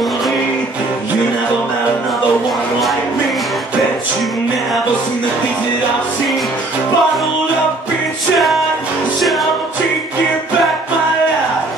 believe you never met another one like me. Bet you never seen the things that I've seen. Bottled up inside, shall take it back my life.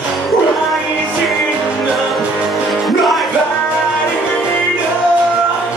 Rising up, rising up.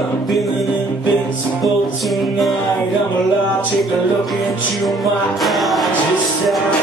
I'm feeling invincible tonight. I'm alive, take a look into my eyes. Just out.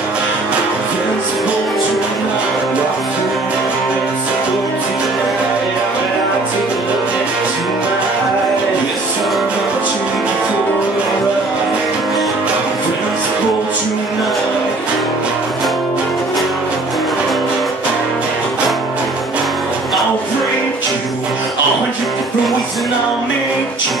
And I'll make you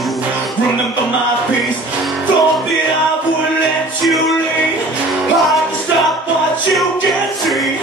remember my peace. Thought that I would let you leave. I can stop what you can see.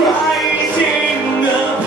Rising up,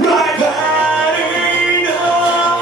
right riding up.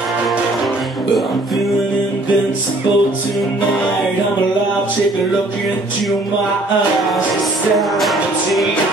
I'm feeling invincible tonight. I'm alive. Take a look into my eyes. It's time to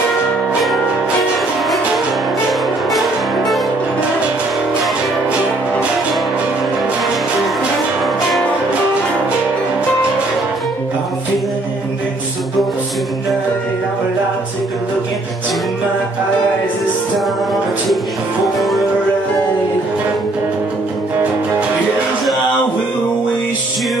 You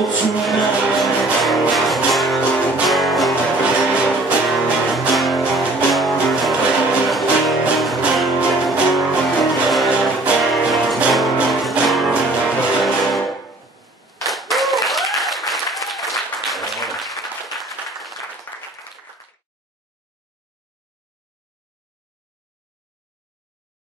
Invincible